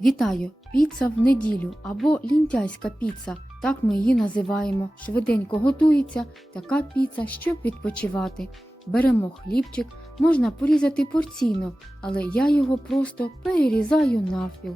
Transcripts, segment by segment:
Вітаю! Піца в неділю або лінтяйська піца. Так ми її називаємо. Швиденько готується така піца, щоб відпочивати. Беремо хлібчик, можна порізати порційно, але я його просто перерізаю навпіл.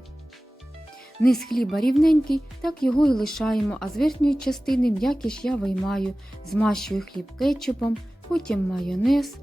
Низ хліба рівненький, так його і лишаємо, а з верхньої частини м'якіш я виймаю, змащую хліб кетчупом, потім майонез,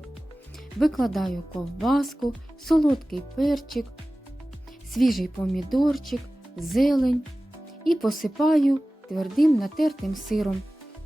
викладаю ковбаску, солодкий перчик, свіжий помідорчик, зелень і посипаю твердим натертим сиром.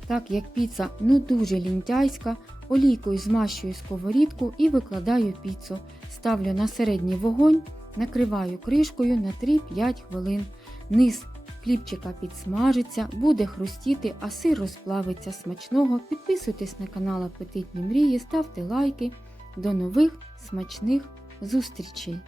Так як піца ну дуже лінтяйська, олійкою змащую сковорідку і викладаю піцу. Ставлю на середній вогонь, накриваю кришкою на 3-5 хвилин. Низ хлібчика підсмажиться, буде хрустіти, а сир розплавиться смачного. Підписуйтесь на канал Апетитні мрії, ставте лайки. До нових смачних зустрічей!